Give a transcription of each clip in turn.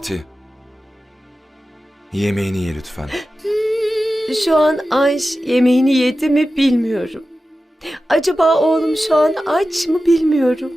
Arti. Yemeğini ye lütfen. Şu an Anş yemeğini yedi mi bilmiyorum. Acaba oğlum şu an aç mı bilmiyorum.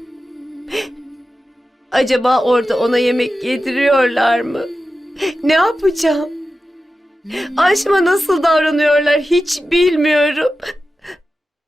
Acaba orada ona yemek yediriyorlar mı? Ne yapacağım? Anş'ıma nasıl davranıyorlar hiç bilmiyorum.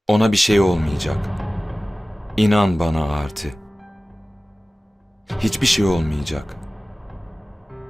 Ona bir şey olmayacak. İnan bana Arti. Hiçbir şey olmayacak.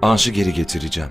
Anş'ı geri getireceğim.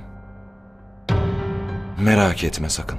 Merak etme sakın.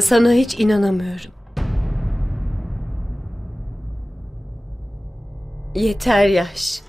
Sana hiç inanamıyorum. Yeter yaş.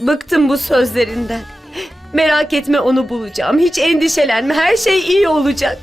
Bıktım bu sözlerinden. Merak etme onu bulacağım. Hiç endişelenme. Her şey iyi olacak.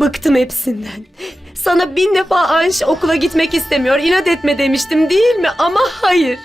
Bıktım hepsinden. Sana bin defa Anş okula gitmek istemiyor. İnat etme demiştim değil mi? Ama hayır.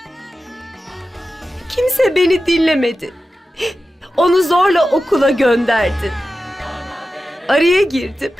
Kimse beni dinlemedi. Onu zorla okula gönderdin. Araya girdim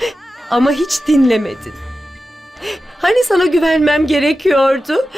ama hiç dinlemedin. Hani sana güvenmem gerekiyordu?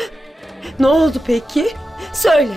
Ne oldu peki? Söyle.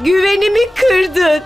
Güvenimi kırdın.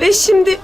Ve şimdi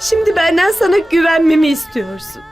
şimdi benden sana güvenmemi istiyorsun.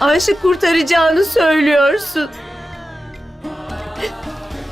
Ayşe kurtaracağını söylüyorsun.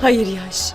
Hayır Yaş.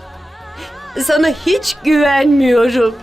Sana hiç güvenmiyorum.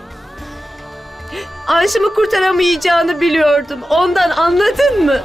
Ayşe'mi kurtaramayacağını biliyordum. Ondan anladın mı?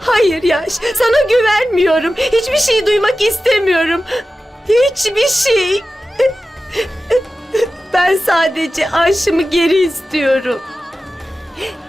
Hayır Yaş, sana güvenmiyorum. Hiçbir şey duymak istemiyorum. Hiçbir şey. Ben sadece Ayşe'mi geri istiyorum.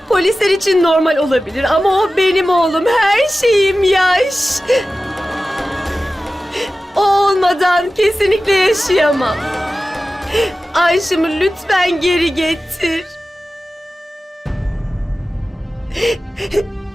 Polisler için normal olabilir ama o benim oğlum. Her şeyim Yaş. O olmadan kesinlikle yaşayamam. Ayşem'i lütfen geri getir.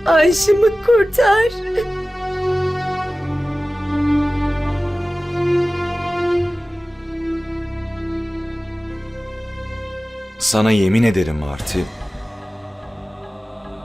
Ayşem'i kurtar. Sana yemin ederim Arti.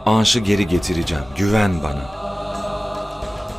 Anş'ı geri getireceğim. Güven bana.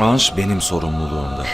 Anş benim sorumluluğumda.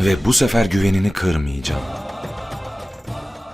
Ve bu sefer güvenini kırmayacağım.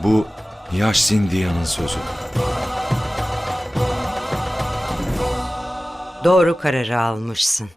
Bu Yaş Sindiya'nın sözü. Doğru kararı almışsın.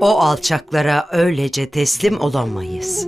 O alçaklara öylece teslim olamayız.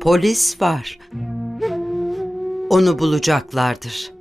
Polis var. Onu bulacaklardır.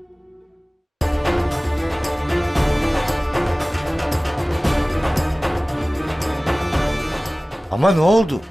Ama ne oldu?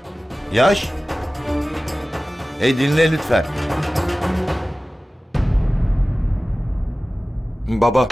Yaş. Hey dinle lütfen. Baba.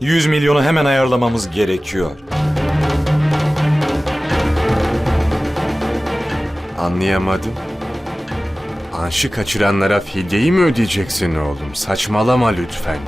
100 milyonu hemen ayarlamamız gerekiyor. Anlayamadım. Anşı kaçıranlara fidyeyi mi ödeyeceksin oğlum? Saçmalama lütfen.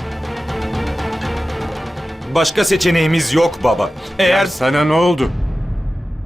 Başka seçeneğimiz yok baba. Eğer Eğer sana ne oldu?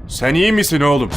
Sen iyi misin oğlum?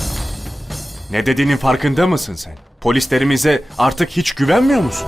Ne dediğinin farkında mısın sen? Polislerimize artık hiç güvenmiyor musun?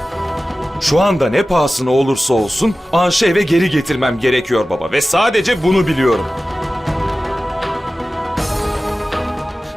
şu anda ne pahasına olursa olsun Anş'ı eve geri getirmem gerekiyor baba. Ve sadece bunu biliyorum.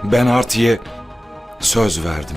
Ben Arti'ye söz verdim.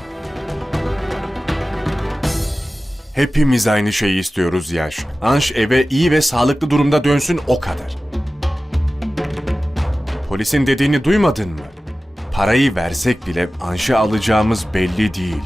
Hepimiz aynı şeyi istiyoruz Yaş. Anş eve iyi ve sağlıklı durumda dönsün o kadar. Polisin dediğini duymadın mı? Parayı versek bile Anş'ı alacağımız belli değil.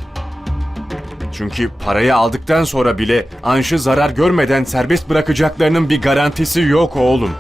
Çünkü parayı aldıktan sonra bile Anş'ı zarar görmeden serbest bırakacaklarının bir garantisi yok oğlum.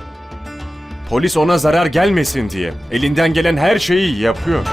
Polis ona zarar gelmesin diye elinden gelen her şeyi yapıyor.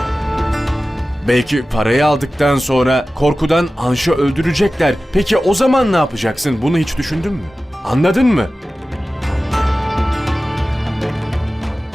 Belki parayı aldıktan sonra korkudan Anş'ı öldürecekler. Peki o zaman ne yapacaksın? Bunu hiç düşündün mü? Anladın mı?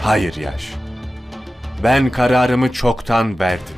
Hayır Yaş. Ben kararımı çoktan verdim.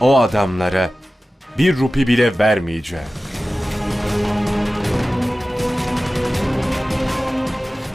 O adamlara bir rupi bile vermeyeceğim.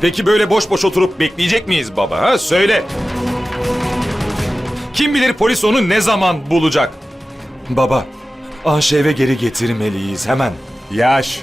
Peki böyle boş boş oturup bekleyecek miyiz baba? Ha? Söyle. Kim bilir polis onu ne zaman bulacak? Baba, Anş'ı eve geri getirmeliyiz hemen. Yaş,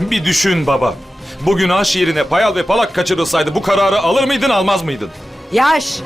Bir düşün baba. Bugün Anş yerine Payal ve Palak kaçırılsaydı bu kararı alır mıydın almaz mıydın? Yaş!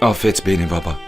Affet beni baba.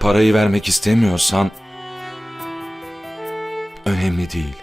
Parayı vermek istemiyorsan önemli değil.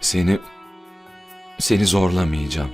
Seni seni zorlamayacağım.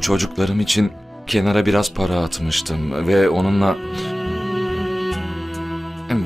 Çocuklarım için kenara biraz para atmıştım ve onunla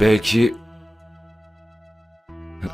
belki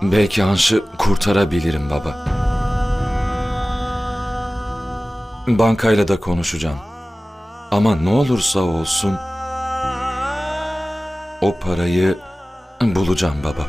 belki Anş'ı kurtarabilirim baba. Bankayla da konuşacağım. Ama ne olursa olsun o parayı bulacağım baba.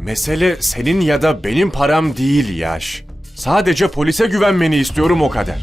Mesele senin ya da benim param değil Yaş. Sadece polise güvenmeni istiyorum o kadar.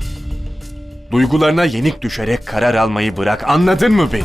Duygularına yenik düşerek karar almayı bırak anladın mı beni?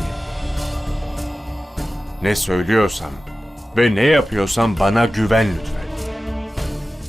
Ne söylüyorsam ve ne yapıyorsam bana güven lütfen.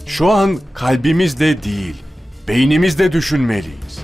Şu an kalbimizde değil, beynimizde düşünmeliyiz.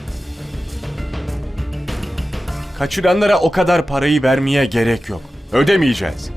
Kaçıranlara o kadar parayı vermeye gerek yok. Ödemeyeceğiz.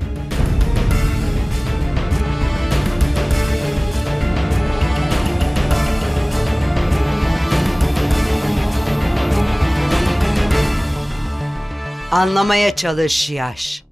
Anlamaya çalış Yaş.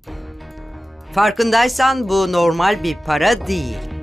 Farkındaysan bu normal bir para değil.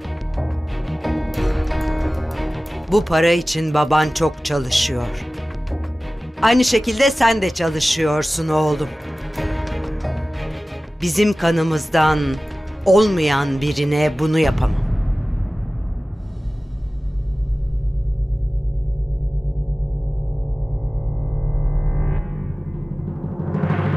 Bu para için baban çok çalışıyor. Aynı şekilde sen de çalışıyorsun oğlum. Bizim kanımızdan olmayan birine bunu yapamam.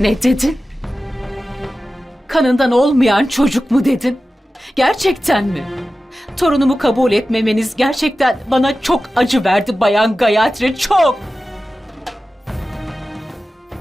Ne dedin? Kanından olmayan çocuk mu dedin? Gerçekten mi? Torunumu kabul etmemeniz gerçekten bana çok acı verdi Bayan Gayatri, çok.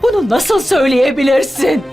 Bunu nasıl söyleyebilirsin?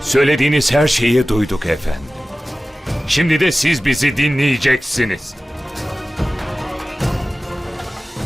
Söylediğiniz her şeyi duyduk efendim. Şimdi de siz bizi dinleyeceksiniz.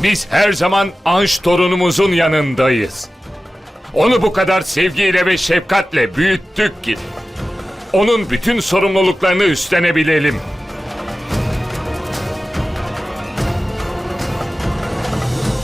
Biz her zaman Anş torunumuzun yanındayız. Onu bu kadar sevgiyle ve şefkatle büyüttük ki onun bütün sorumluluklarını üstlenebilelim.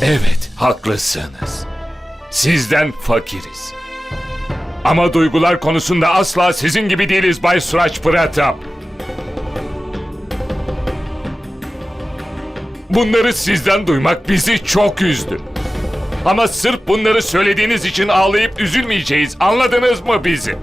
Evet, haklısınız. Sizden fakiriz. Ama duygular konusunda asla sizin gibi değiliz Bay Suraç Pratam. Bunları sizden duymak bizi çok üzdü. Ama sırf bunları söylediğiniz için ağlayıp üzülmeyeceğiz. Anladınız mı bizi?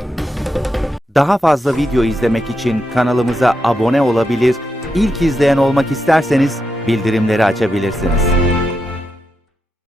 Daha fazla video izlemek için kanalımıza abone olabilir, ilk izleyen olmak isterseniz bildirimleri açabilirsiniz.